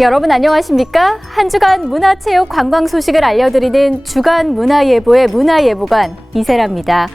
여러분 안녕하십니까? 한 주간 문화체육 관광 소식을 알려드리는 주간 문화예보의 문화예보관 이세라입니다.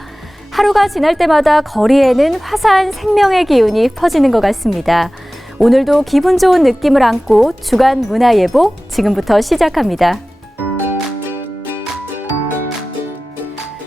하루가 지날 때마다 거리에는 화사한 생명의 기운이 퍼지는 것 같습니다. 오늘도 기분 좋은 느낌을 안고 주간 문화예보 지금부터 시작합니다.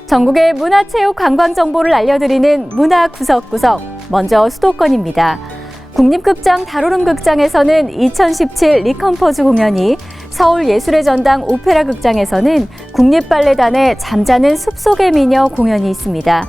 전국의 문화체육 관광 정보를 알려드리는 문화 구석구석 먼저 수도권입니다. 국립극장 다루름 극장에서는 2017 리컴포즈 공연이 서울예술의 전당 오페라 극장에서는 국립발레단의 잠자는 숲속의 미녀 공연이 있습니다.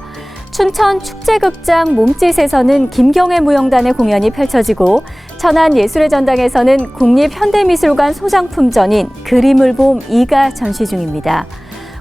춘천 축제극장 몸짓에서는 김경애 무용단의 공연이 펼쳐지고 천안 예술의 전당에서는 국립현대미술관 소장품전인 그림을 봄 2가 전시 중입니다.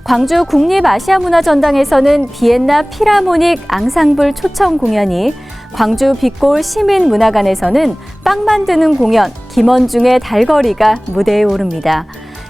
광주 국립아시아문화전당에서는 비엔나 피라모닉 앙상블 초청 공연이 광주 빛골 시민문화관에서는 빵 만드는 공연 김원중의 달거리가 무대에 오릅니다.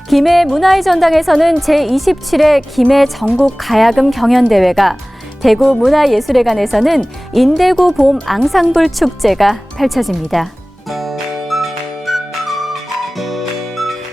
김해 문화의 전당에서는 제27회 김해 전국 가야금 경연대회가 대구 문화예술회관에서는 인대구 봄 앙상블 축제가 펼쳐집니다.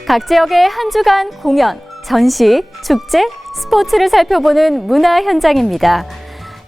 각 지역의 한 주간 공연, 전시, 축제, 스포츠를 살펴보는 문화 현장입니다.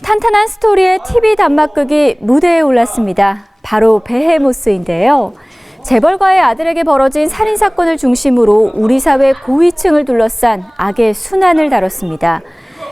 탄탄한 스토리의 TV 단막극이 무대에 올랐습니다. 바로 베헤모스인데요. 재벌가의 아들에게 벌어진 살인 사건을 중심으로 우리 사회 고위층을 둘러싼 악의 순환을 다뤘습니다.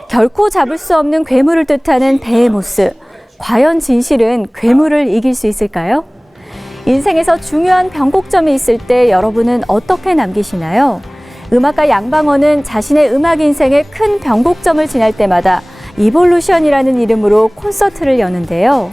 결코 잡을 수 없는 괴물을 뜻하는 베헤모스. 과연 진실은 괴물을 이길 수 있을까요? 인생에서 중요한 변곡점이 있을 때 여러분은 어떻게 남기시나요? 음악가 양방원은 자신의 음악 인생의 큰 변곡점을 지날 때마다 이볼루션이라는 이름으로 콘서트를 여는데요.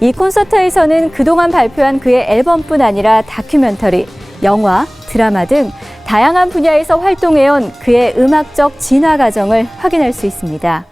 이 콘서트에서는 그동안 발표한 그의 앨범뿐 아니라 다큐멘터리, 영화, 드라마 등 다양한 분야에서 활동해온 그의 음악적 진화 과정을 확인할 수 있습니다.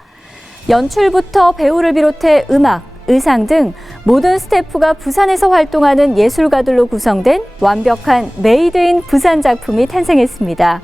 연출부터 배우를 비롯해 음악, 의상 등 모든 스태프가 부산에서 활동하는 예술가들로 구성된 완벽한 메이드 인 부산 작품이 탄생했습니다.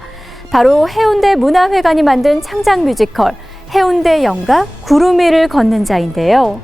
바로 해운대 문화회관이 만든 창작 뮤지컬 해운대 영가 구름 위를 걷는 자인데요.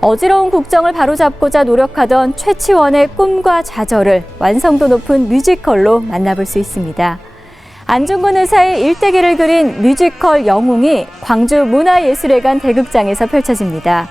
어지러운 국정을 바로잡고자 노력하던 최치원의 꿈과 좌절을 완성도 높은 뮤지컬로 만나볼 수 있습니다. 안중근 의사의 일대기를 그린 뮤지컬 영웅이 광주 문화예술회관 대극장에서 펼쳐집니다.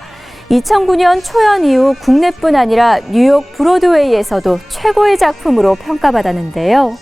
2009년 초연 이후 국내뿐 아니라 뉴욕 브로드웨이에서도 최고의 작품으로 평가받았는데요.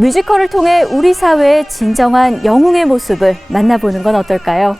뮤지컬을 통해 우리 사회의 진정한 영웅의 모습을 만나보는 건 어떨까요?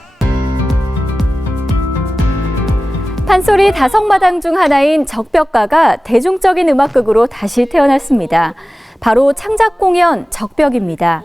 판소리 다성마당 중 하나인 적벽가가 대중적인 음악극으로 다시 태어났습니다. 바로 창작 공연 적벽입니다.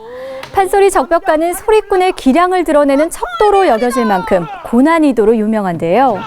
판소리 적벽가는 소리꾼의 기량을 드러내는 척도로 여겨질 만큼 고난이도로 유명한데요.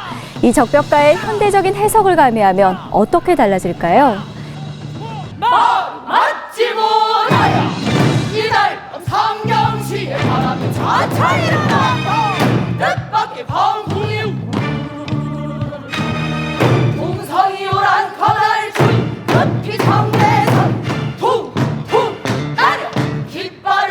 이 적벽가의 현대적인 해석을 가미하면 어떻게 달라질까요?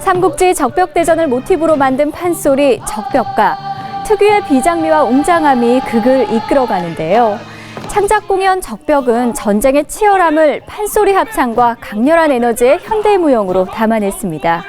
삼국지 적벽대전을 모티브로 만든 판소리 적벽가. 특유의 비장미와 웅장함이 극을 이끌어가는데요. 창작 공연 적벽은 전쟁의 치열함을 판소리 합창과 강렬한 에너지의 현대 무용으로 담아냈습니다.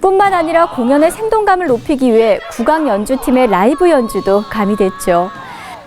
뿐만 아니라 공연의 생동감을 높이기 위해 국악 연주팀의 라이브 연주도 가미됐죠.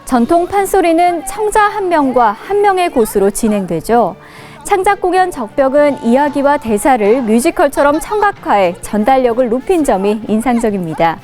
전통 판소리는 청자 한 명과 한 명의 고수로 진행되죠. 창작 공연 적벽은 이야기와 대사를 뮤지컬처럼 청각화해 전달력을 높인 점이 인상적입니다.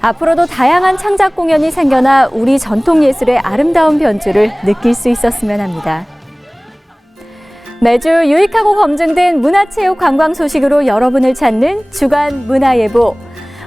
앞으로도 다양한 창작 공연이 생겨나 우리 전통 예술의 아름다운 변주를 느낄 수 있었으면 합니다. 매주 유익하고 검증된 문화체육 관광 소식으로 여러분을 찾는 주간 문화예보.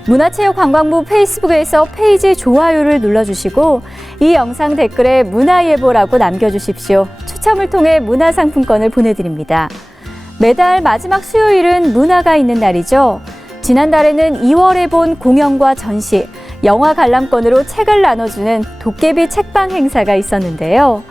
문화체육관광부 페이스북에서 페이지 좋아요를 눌러주시고 이 영상 댓글에 문화예보라고 남겨주십시오. 추첨을 통해 문화상품권을 보내드립니다. 매달 마지막 수요일은 문화가 있는 날이죠. 지난달에는 2월에 본 공연과 전시, 영화 관람권으로 책을 나눠주는 도깨비 책방 행사가 있었는데요.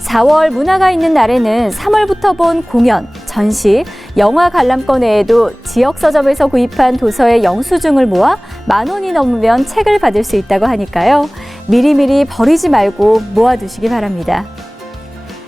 4월 문화가 있는 날에는 3월부터 본 공연, 전시, 영화 관람권 외에도 지역 서점에서 구입한 도서의 영수증을 모아 만 원이 넘으면 책을 받을 수 있다고 하니까요. 미리미리 버리지 말고 모아두시기 바랍니다.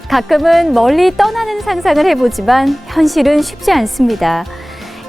가끔은 멀리 떠나는 상상을 해보지만 현실은 쉽지 않습니다.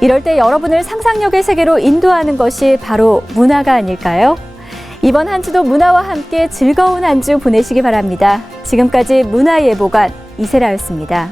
이럴 때 여러분을 상상력의 세계로 인도하는 것이 바로 문화가 아닐까요? 이번 한 주도 문화와 함께 즐거운 한 주 보내시기 바랍니다. 지금까지 문화예보관 이세라였습니다.